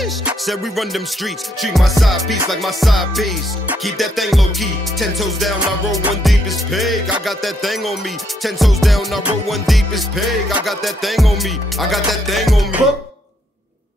Sheesh. Said we run them streets. Treat my side piece like my side piece. Keep that thing low key. Ten toes down, I roll one deepest pig. I got that thing on me. Ten toes down, I roll one deepest pig. I got that thing on me. I got that thing on me.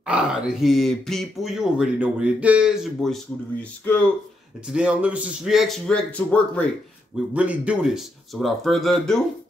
Out of here, people. You already know what it is. Your boy Scuderia Skoot. And today on Lyricist Reaction, react to Workrate. We really do this. So without further ado,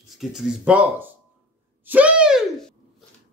let's get to these bars.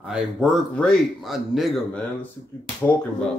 Sheesh! I Workrate, my nigga, man. Let's see what you talking about.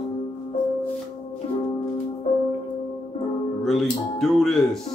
Really do this.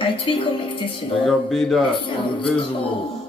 I tweak mix this, you Big know. up B Dot on the visuals.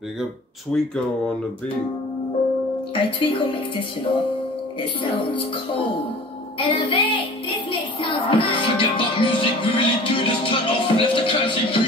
Big up Tweako on the beat. I tweak mix this, you know. It sounds cold. Elevate, this mix sounds mad. Forget about music, we really do this. Turn off, left the crowds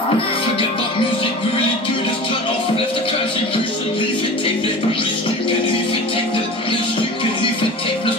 Forget about music, we really do this. Turn off, left the crowds increasing. Leave it, take that. Really leave it, stupid, leave it, this.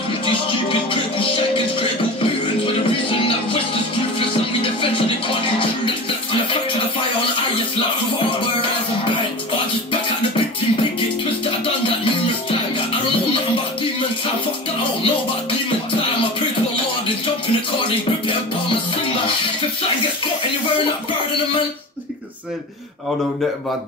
Pretty stupid, critical shankings, critical bootings. For the reason that West is ruthless and we defend so they can't intrude it. That's the the fire on the highest love. As I'm bent. I just back at the big team, big get twisted. I done that numerous times. I don't know nothing about demon time. Fuck that, I don't know about demon time. I pray to Allah, then jump in the car, then grip it and palm and sing that. Fifth side gets caught anywhere in that bird in man. Nigga said, I don't know nothing about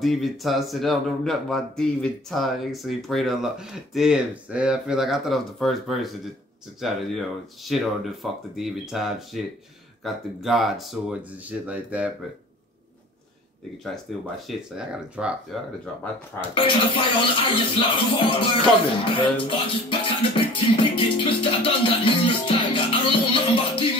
demon time. I said, I don't know nothing about demon time. Nigga said he prayed a lot. Damn, man, I feel like I thought I was the first person to, to try to, you know, shit on the fuck the demon time shit. Got the god swords and shit like that, but nigga try to steal my shit. So I gotta drop, yo. I gotta drop my project. Back to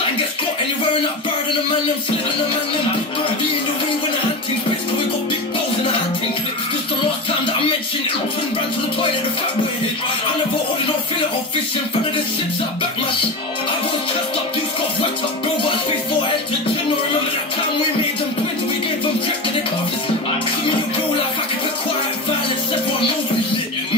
Side gets caught anywhere in that bird in the man, them slitting the man, them.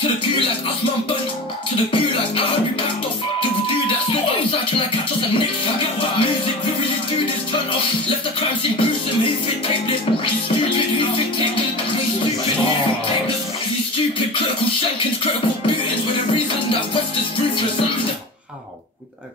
To the gulag, asked my buddy to the gulag. I heard we backed off. Did we do that? No outside, trying to catch us a next about music, we really do this. Turn off, left the crime scene gruesome. He fit taped it. He's stupid, he fit taped it. He's stupid, he fit taped it. He's stupid, critical shankings, critical bootings. With the reason that West is ruthless. How? I, uh,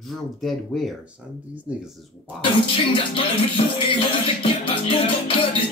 drill dead where, son? These niggas is wild. Who ching that done it with Lil A. What was the get back? Bro got girded,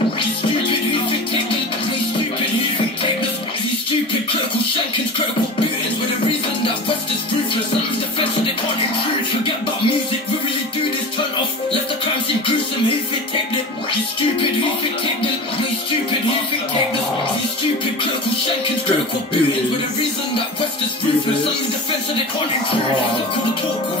He's stupid, he fit taped. He's stupid, he fit taped. He's stupid, critical shankings, critical bootings. With the reason that West is ruthless. I'm his defense, so they can't intrude. Forget about music, we really do this. Turn off, left the crime scene gruesome. He fit taped. He's stupid, he fit taped. He's stupid, he fit taped. He's stupid, critical shankings, critical bootings. With the reason that West is ruthless. I'm so they can't intrude. The talk, we're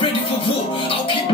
ready for war. I'll keep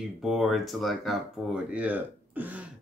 I'll keep bored till I got bored. Yeah.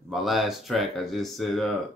My last track, I just said, uh,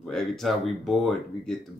well, every time we bored, we get the,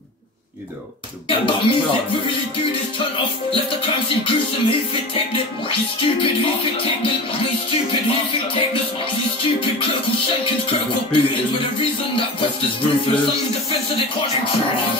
you know, the Get about music, we really do this. Turn off, left the crime scene gruesome. He fit taped it. He's stupid, he fit taped it. He's stupid, he fit taped it. He's stupid, critical shankings, critical bootings. With the reason that West is ruthless. I'm defense, so they can't.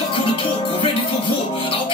Fuck all the talk, we're ready for war. I'll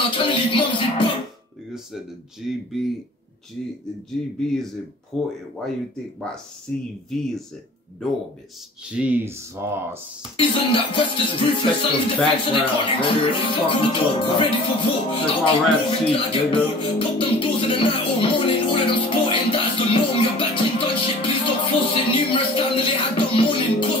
burner, trying to leave mumsy bum. Nigga said the GB, G, the GB is important. Why you think my CV is enormous? Jesus. Reason that West is ruthless. In the they background, nigga. Fuck all the talk, ready for war. I'll my rap sheet, till I get nigga. bored. Pop them doors in the night or morning. All of them sporting, that's the norm. Your batching done shit, please don't force it. Numerous times they had the morning. Cause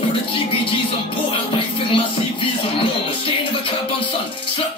for the GBG's on board. I think my CV's on normal. on son. Slap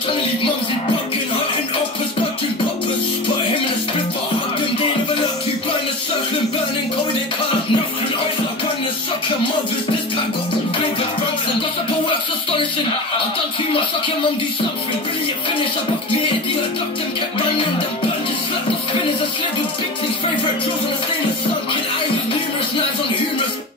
trying to leave mumsy bugging. Hunting uppers, dodging poppers. Put him in a split for hugging. They never look you blind, the circling, burning, cold, they cut. Nothing else, I run the sucker mothers. This pack got flavored Bronson. Gossip works astonishing. I've done too much, I can mum do something. Brilliant finish, I bucked me, ducked them, kept running. Them bunches slapped the spinners, I slid with big. Favorite drills on the stainless sunken. I use numerous knives on humorous.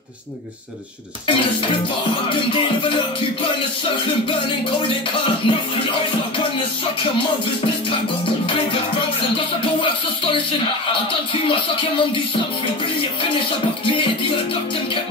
This nigga said it should have In a split for hugging, they never look burn the circling, burning cold, they cut. Nothing else, I run the sucker mothers. This pack got flavored Bronson. Gossip works astonishing. I've done too much, I can mum do something. Brilliant finish, I bucked me, ducked them, kept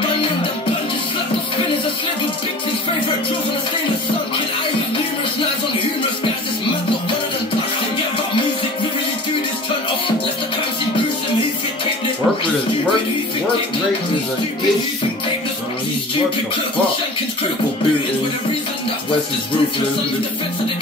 this? Work work, rate is an issue. Um, son. What the fuck? Critical beating. West is ruthless.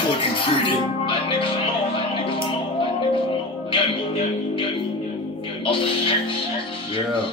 Fucking shooting. Yeah.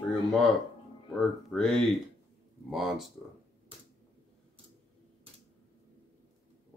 Free him up. Workrate. Monster.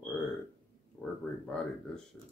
Word. Workrate body this shit.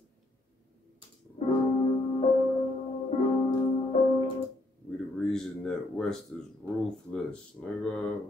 We the reason that West is ruthless, nigga.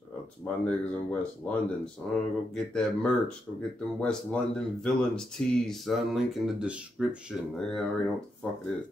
Shout out to my niggas in West London, son. Go get that merch. Go get them West London villains tees, son. Link in the description. Nigga, I already know what the fuck it is.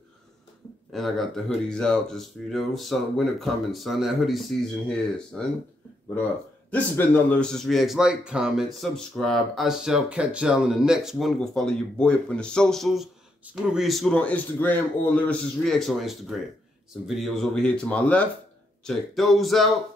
And I got the hoodies out just for you know, son. Winter coming, son. That hoodie season here, son. But uh, this has been the Lyricist Reacts. Like, comment, subscribe. I shall catch y'all in the next one. Go follow your boy up in the socials. Scuderia Scooter on Instagram or Lyricist Reacts on Instagram. Some videos over here to my left. Check those out.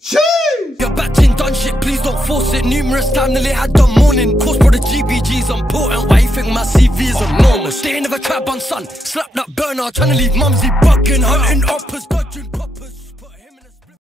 Sheesh! You're batching done shit, please don't force it. Numerous times nearly had done morning. Course, for the GBG's important. Why you think my CV CV's enormous? They ain't never trap on son. Slap that burner, trying to leave mumsy bugging. Hunting dodging.